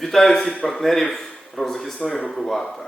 Вітаю всіх партнерів правозахисної групи Варта.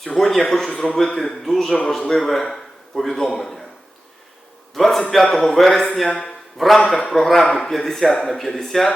Сьогодні я хочу зробити дуже важливе повідомлення. 25 вересня в рамках програми 50 на 50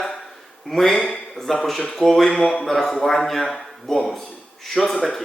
ми започатковуємо нарахування бонусів. Що це таке?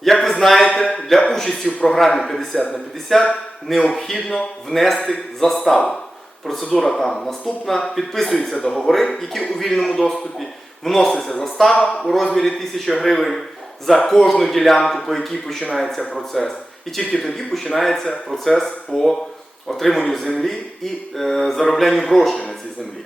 Як ви знаєте, для участі в програмі 50 на 50 необхідно внести заставу. Процедура там наступна. Підписуються договори, які у вільному доступі. Вноситься застава у розмірі 1000 гривень за кожну ділянку, по якій починається процес. І тільки тоді починається процес по отриманню землі і е, зароблянню грошей на цій землі.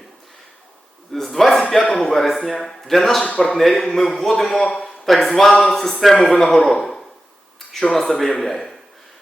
З 25 вересня для наших партнерів ми вводимо так звану систему винагороди. Що вона себе являє?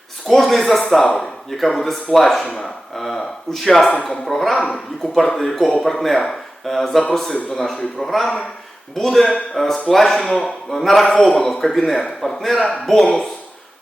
З кожної застави, яка буде сплачена е, учасником програми, яку якого партнер запросив до нашої програми, буде е, сплачено, е, нараховано в кабінет партнера бонус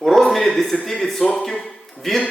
у розмірі 10% від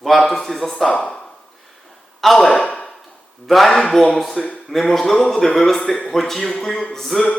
вартості застави. Але дані бонуси неможливо буде вивести готівкою з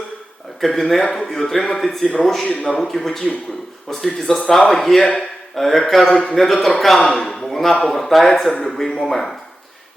кабінету і отримати ці гроші на руки готівкою, оскільки застава є, е, як кажуть, недоторканною, бо вона повертається в будь-який момент.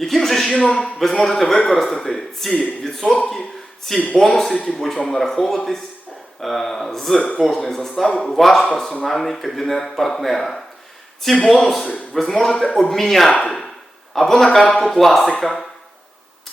Яким же чином ви зможете використати ці відсотки, ці бонуси, які будуть вам нараховуватись е, з кожної застави у ваш персональний кабінет партнера? Ці бонуси ви зможете обміняти або на картку класика,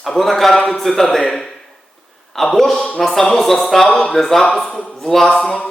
або на картку цитадель, або ж на саму заставу для запуску власних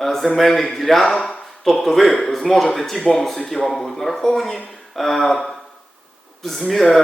е, земельних ділянок. Тобто ви зможете ті бонуси, які вам будуть нараховані,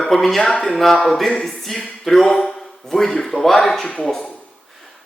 поміняти на один із цих трьох видів товарів чи послуг.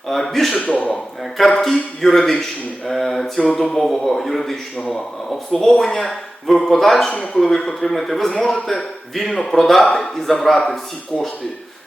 Е, Більше того, е, картки юридичні е, цілодобового юридичного е, обслуговування, ви в подальшому, коли ви їх отримаєте, ви зможете вільно продати і забрати всі кошти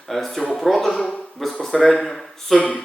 е, з цього продажу безпосередньо собі.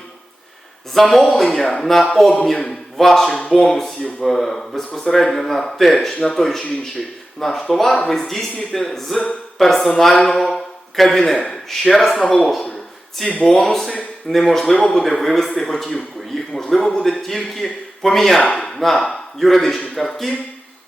Замовлення на обмін ваших бонусів е, безпосередньо на, те, чи на той чи інший наш товар ви здійснюєте з персонального кабінету. Ще раз наголошую, ці бонуси неможливо буде вивести готівкою. Їх можливо буде тільки поміняти на юридичні картки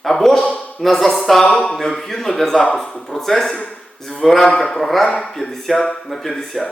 або ж на заставу необхідну для запуску процесів в рамках програми 50 на 50.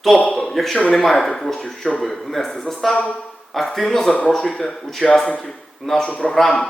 Тобто, якщо ви не маєте коштів, щоб внести заставу, активно запрошуйте учасників в нашу програму.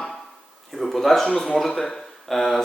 І ви подальшому зможете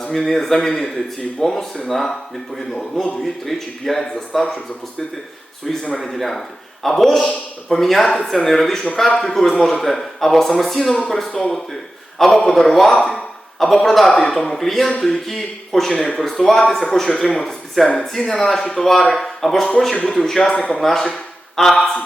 зміни, замінити ці бонуси на відповідно одну, дві, три чи п'ять застав, щоб запустити свої земельні ділянки. Або ж поміняти це на юридичну картку, яку ви зможете або самостійно використовувати, або подарувати, або продати її тому клієнту, який хоче нею користуватися, хоче отримувати спеціальні ціни на наші товари, або ж хоче бути учасником наших акцій.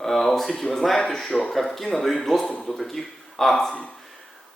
Е, Оскільки ви знаєте, що картки надають доступ до таких акцій.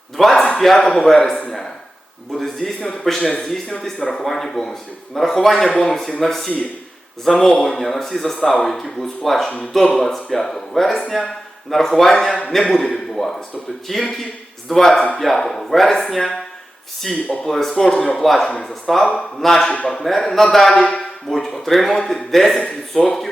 25 вересня буде здійснювати, почне здійснюватись нарахування бонусів. Нарахування бонусів на всі замовлення, на всі застави, які будуть сплачені до 25 вересня, нарахування не буде відбуватись. Тобто тільки з 25 вересня всі з кожної оплаченої застави наші партнери надалі будуть отримувати 10%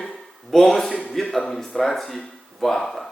бонусів від адміністрації варта.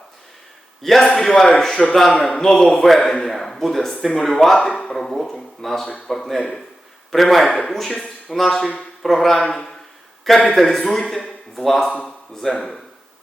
Я сподіваюся, що дане нововведення буде стимулювати роботу наших партнерів. Приймайте участь у нашій програмі, капіталізуйте власну землю.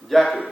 Дякую.